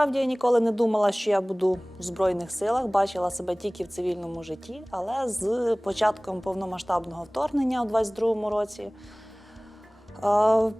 Насправді я ніколи не думала, що я буду в Збройних силах, бачила себе тільки в цивільному житті, але з початком повномасштабного вторгнення у 22-му році е,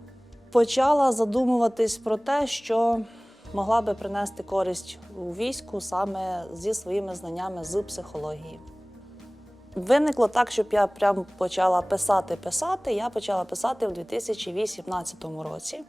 почала задумуватись про те, що могла би принести користь у війську саме зі своїми знаннями з психології. Виникло так, щоб я прям почала писати писати. Я почала писати в 2018 році.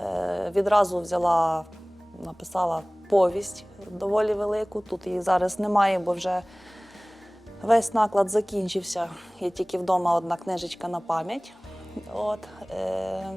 Е, відразу взяла, написала повість доволі велику. Тут її зараз немає, бо вже весь наклад закінчився. Є тільки вдома одна книжечка на пам'ять. От, е,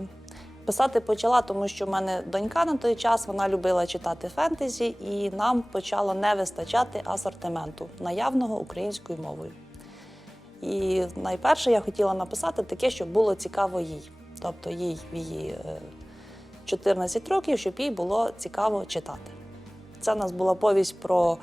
писати почала, тому що в мене донька на той час вона любила читати фентезі, і нам почало не вистачати асортименту наявного українською мовою. І найперше я хотіла написати таке, щоб було цікаво їй. Тобто їй в її е, 14 років, щоб їй було цікаво читати. Це у нас була повість про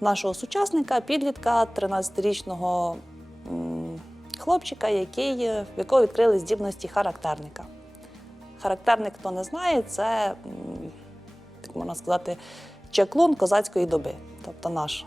нашого сучасника, підлітка, 13-річного хлопчика, який, в якого відкрили здібності характерника. Характерник, хто не знає, це, так можна сказати, чаклун козацької доби, тобто наш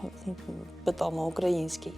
питомо український.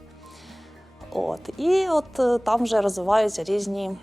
От. І от е, там вже розвиваються різні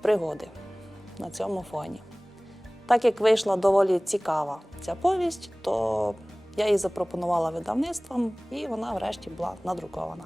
пригоди на цьому фоні. Так як вийшла доволі цікава ця повість, то я її запропонувала видавництвам, і вона врешті була надрукована.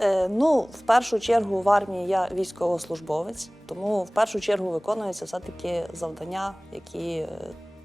Е, ну, в першу чергу в армії я військовослужбовець, тому в першу чергу виконуються все-таки завдання, які е,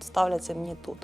ставляться мені тут.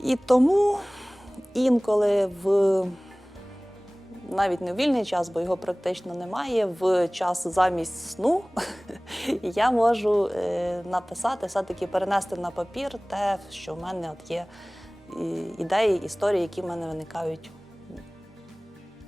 І тому інколи в навіть не в вільний час, бо його практично немає. В час замість сну я можу е, написати, все-таки перенести на папір те, що в мене от є ідеї, історії, які в мене виникають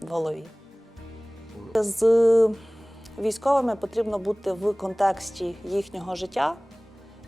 в голові. З військовими потрібно бути в контексті їхнього життя.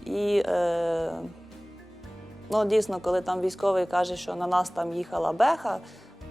І е, ну, дійсно, коли там військовий каже, що на нас там їхала беха,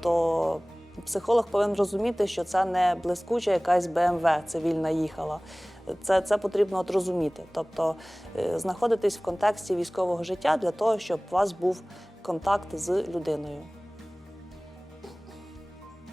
то психолог повинен розуміти, що це не блискуча якась БМВ цивільна їхала. Це, це потрібно от розуміти. Тобто е, знаходитись в контексті військового життя для того, щоб у вас був контакт з людиною.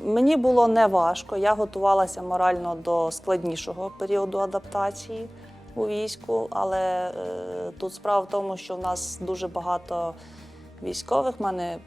Мені було не важко, я готувалася морально до складнішого періоду адаптації у війську, але е, тут справа в тому, що в нас дуже багато військових. У мене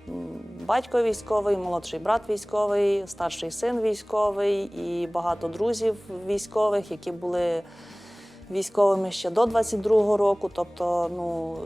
батько військовий, молодший брат військовий, старший син військовий і багато друзів військових, які були військовими ще до 22-го року. Тобто, ну,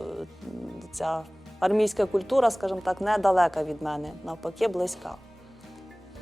ця армійська культура, скажімо так, недалека від мене, навпаки, близька.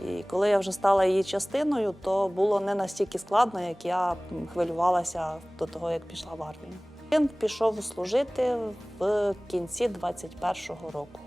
І коли я вже стала її частиною, то було не настільки складно, як я хвилювалася до того, як пішла в армію. Він пішов служити в кінці 21-го року,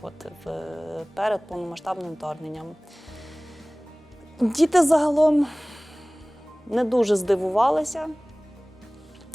от, в, перед повномасштабним вторгненням. Діти загалом не дуже здивувалися,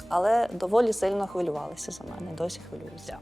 але доволі сильно хвилювалися за мене, досі хвилююся.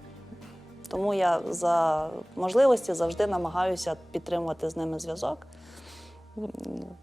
Тому я за можливості завжди намагаюся підтримувати з ними зв'язок,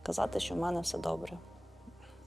казати, що в мене все добре.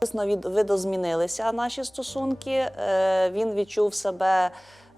Звісно, видозмінилися наші стосунки. Е, Він відчув себе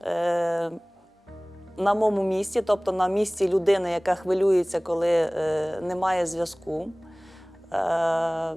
е, на моєму місці, тобто на місці людини, яка хвилюється, коли е, немає зв'язку. Е,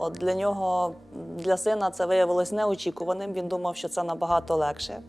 От для нього, для сина, це виявилось неочікуваним. Він думав, що це набагато легше.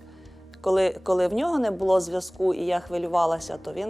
Коли, коли в нього не було зв'язку і я хвилювалася, то він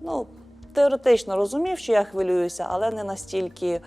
ну, теоретично розумів, що я хвилююся, але не настільки.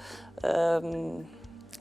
Ем,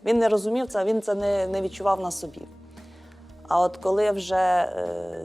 він не розумів це, він це не, не відчував на собі. А от коли вже е,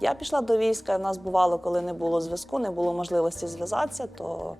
я пішла до війська, в нас бувало, коли не було зв'язку, не було можливості зв'язатися, то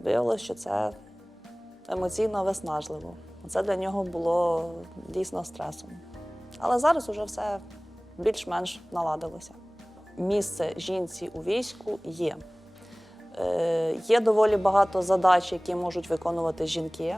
виявилося, що це емоційно виснажливо. Це для нього було дійсно стресом. Але зараз уже все більш-менш наладилося. Місце жінці у війську є. Е, є доволі багато задач, які можуть виконувати жінки.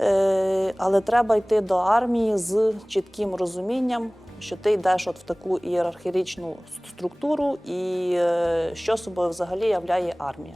Е, але треба йти до армії з чітким розумінням, що ти йдеш от в таку ієрархічну структуру, і е, що собою взагалі являє армія.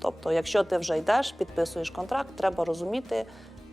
Тобто, якщо ти вже йдеш, підписуєш контракт, треба розуміти,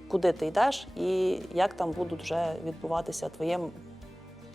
куди ти йдеш і як там будуть вже відбуватися твоє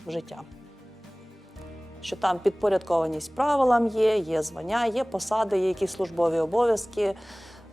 життя. Що там підпорядкованість правилам є, є звання, є посади, є якісь службові обов'язки.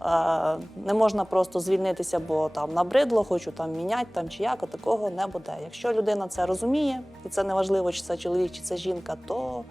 Е, Не можна просто звільнитися, бо там набридло, хочу там міняти там чи як, а такого не буде. Якщо людина це розуміє, і це не важливо, чи це чоловік, чи це жінка, то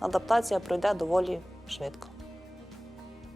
адаптація пройде доволі швидко.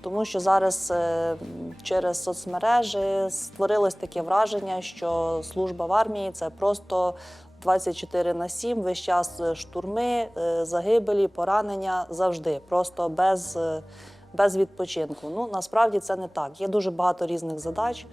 Тому що зараз е, через соцмережі створилось таке враження, що служба в армії це просто 24 на 7, весь час е, штурми, загибелі, поранення завжди, просто без, без відпочинку. Ну насправді це не так. Є дуже багато різних задач,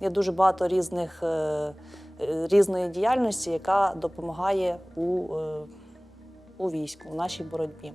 є дуже багато різних, е, е, різної діяльності, яка допомагає у, е, у війську, у нашій боротьбі.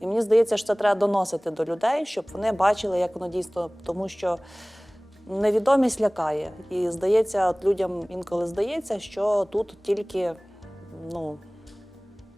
І мені здається, що це треба доносити до людей, щоб вони бачили, як воно дійсно, тому що невідомість лякає. І здається, от людям інколи здається, що тут тільки ну,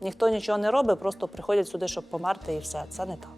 ніхто нічого не робить, просто приходять сюди, щоб померти, і все. Це не так.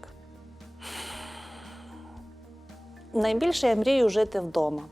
Найбільше я мрію жити вдома.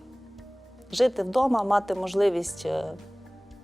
Жити вдома, мати можливість е,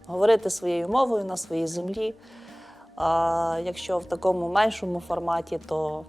говорити своєю мовою на своїй землі. А якщо в такому меншому форматі, то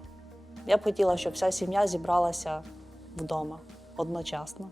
я б хотіла, щоб вся сім'я зібралася вдома одночасно.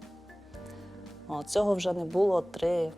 О, цього вже не було три,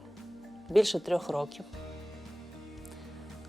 більше трьох років.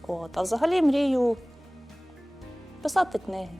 От, а взагалі мрію писати книги,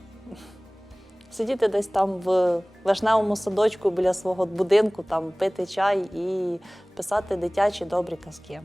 сидіти десь там в вишневому садочку біля свого будинку, там пити чай і писати дитячі добрі казки.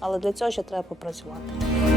Але для цього ще треба попрацювати.